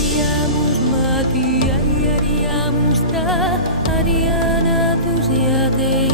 haríamos maquillar y haríamos ta Ariana tu sea de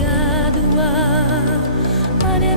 adua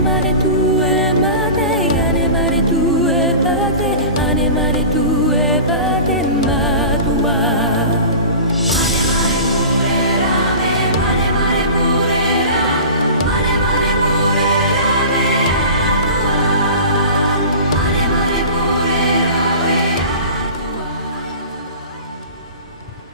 mare tu e mate mare tu e pate Ane mare tu e pate matua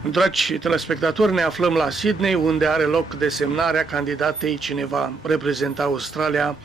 Dragi telespectatori, ne aflăm la Sydney, unde are loc desemnarea candidatei cine va reprezenta Australia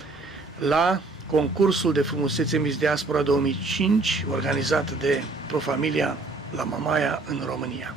la concursul de frumusețe Miss Diaspora 2005, organizat de Profamilia la Mamaia în România.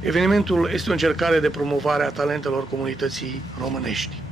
Evenimentul este o încercare de promovare a talentelor comunității românești.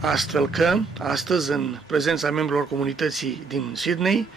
Astfel că, astăzi, în prezența membrilor comunității din Sydney,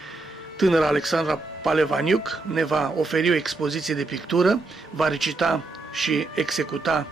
tânăra Alexandra Palevaniuc ne va oferi o expoziție de pictură, va recita și executa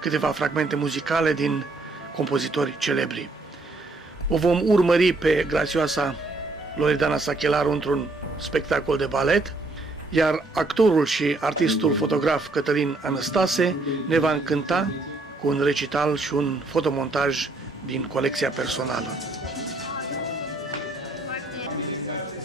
câteva fragmente muzicale din compozitori celebri. O vom urmări pe grațioasa Loredana Sachelaru într-un spectacol de balet, iar actorul și artistul fotograf Cătălin Anastase ne va încânta cu un recital și un fotomontaj din colecția personală.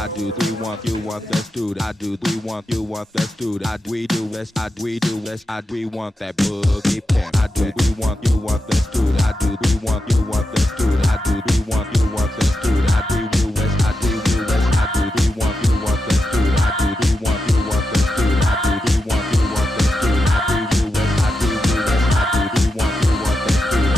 I do three want you want that dude. I do three want you want that dude. I do we do less. I do we do less. I do we want that boogie pen. I do we want you want that dude. I do we want you want that dude. I do we want you want that dude. I do we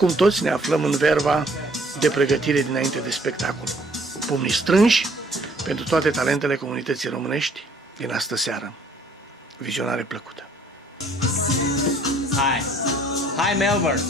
Acum toți ne aflăm în verba de pregătire dinainte de spectacol. Pumnii strânși pentru toate talentele comunității românești din astă seară. Vizionare plăcută! Hi. Hi, Melbourne.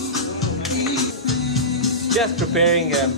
Just preparing a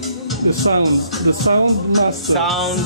The sound, the sound master. sound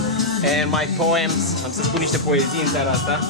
and my poems. Am să spun niște poezii în seara asta.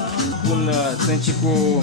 Pun, uh, sunt și cu,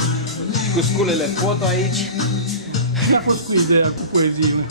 și cu sculele foto aici. Ce a fost cu ideea cu poeziile?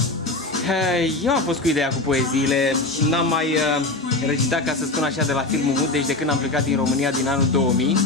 Hey, Eu am fost cu ideea cu poeziile. N-am mai uh, recitat, ca să spun așa, de la filmul mut, deci de când am plecat din România din anul 2000. Uh,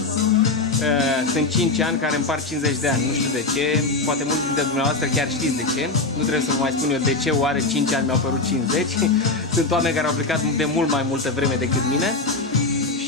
sunt 5 ani care împar 50 de ani, nu știu de ce, poate mulți dintre dumneavoastră chiar știți de ce, nu trebuie să vă mai spun eu de ce oare 5 ani mi-au părut 50, sunt oameni care au plecat de mult mai multă vreme decât mine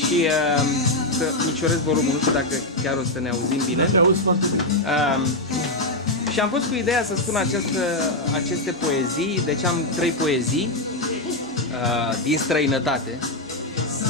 și uh, să micșorez volumul, nu știu dacă chiar o să ne auzim bine. Te auzi foarte bine. Um, și am fost cu ideea să spun această, aceste poezii, deci am trei poezii uh, din străinătate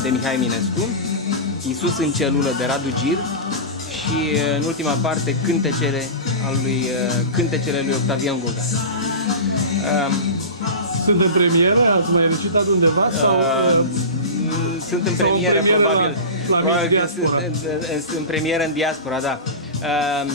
de Mihai Minescu, Iisus în celulă de Radu Gir și uh, în ultima parte cântecele, al lui, uh, cântecele lui Octavian Goga. Um, Sunt în premieră? Ați mai recitat undeva? Sau, Uh, uh, sunt în Sau în premieră, premieră probabil. la- la probabil Miss că sunt, Diaspora. în, în, în premieră în diaspora, da. Um,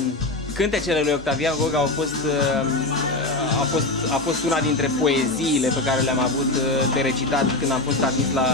cântecele lui Octavian Goga au fost, um, a fost, a fost una dintre poeziile pe care le-am avut uh, de recitat când am fost admis la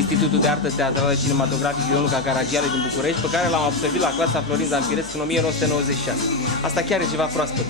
Institutul de Artă Teatrală Cinematografică Ionuca Caragiale din București, pe care l-am absolvit la clasa Florin Zamfirescu în 1996. Asta chiar e ceva proaspăt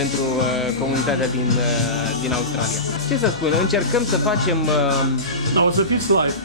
pentru uh, comunitatea din, uh, din Australia. Ce să spun, încercăm să facem... Uh, Dar o să fiți live.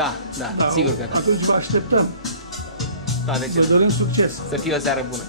da, da, Da, sigur că da. Atunci vă așteptăm. Da, de ce? Vă dorim succes. Să fie o seară bună.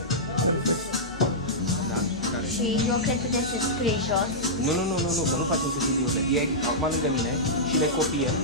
Da, care? Și eu cred că trebuie să scrie jos. Nu, nu, nu, nu, nu, că nu facem cu CD-urile. E acum lângă mine și le copiem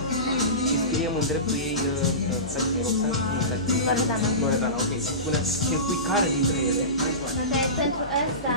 și scriem în dreptul ei, uh, uh, stai puțin, Roxana? Nu, stai puțin. Loredana. Loredana, ok. Spune, și îmi spui care dintre ele. Hai, cu alea. Pe, pentru ăsta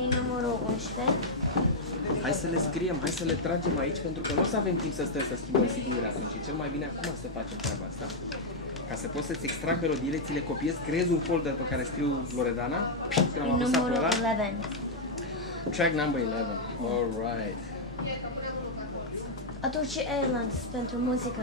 e numărul 11. Hai să le scriem, hai să le tragem aici, pentru că nu o să avem timp să stăm să schimbăm CD-urile atunci. E cel mai bine acum să facem treaba asta. Ca să poți să-ți extrag melodiile, ți le copiezi, creezi un folder pe care scriu Loredana, când E am apăsat pe numărul ăla, 11. Track number 11. Alright. Atunci e Airlines pentru muzică.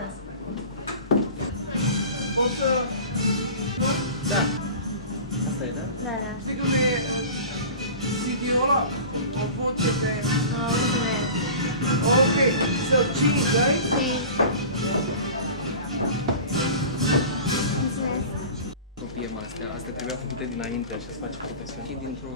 Da. Asta e, da? Da, da. CD-ul ăla, o voce de... No, mulțumesc. Ok, so cheese, right? Și... Mulțumesc. fie astea. Astea trebuia făcute dinainte, așa se face profesional. Dintr-o...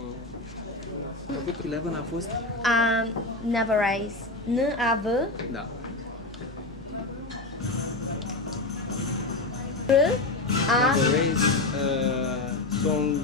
Făcut 11 a fost? Um, Never Rise. N-A-V. Da. R-A. The Race uh, Song 1.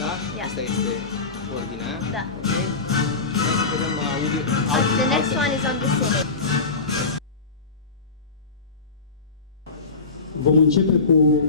Da? Yeah. Asta este ordinea. Da. Ok. Hai să vedem audio. Uh, the next one is on the city. Vom începe cu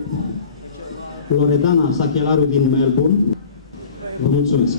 Loredana Sachelaru din Melbourne. Vă mulțumesc!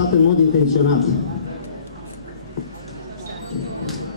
Lăsat în mod intenționat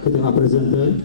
câteva prezentări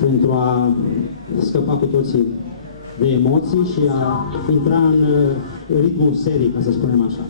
pentru a scăpa cu toții de emoții și a intra în uh, ritmul serii, ca să spunem așa.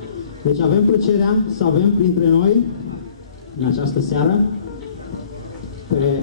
Deci avem plăcerea să avem printre noi, în această seară, pe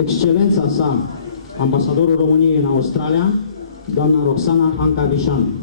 excelența sa, ambasadorul României în Australia, doamna Roxana Ancavișan. Vă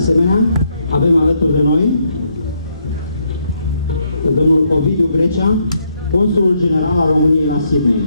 asemenea, avem alături de noi pe domnul Ovidiu Grecea, consulul general al României la Sydney.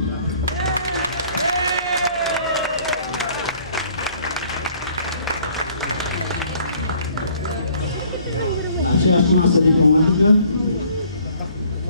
Aceeași masă diplomatică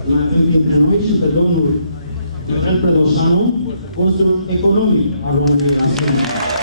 mai avem dintre noi și pe domnul Eugen Predoșanu, consulul economic al României la Sydney.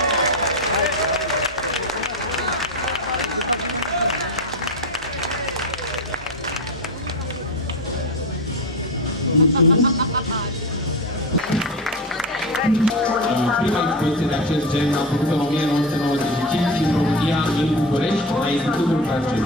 Acest gen a făcut în 1995 în România, în București, la Institutul francez.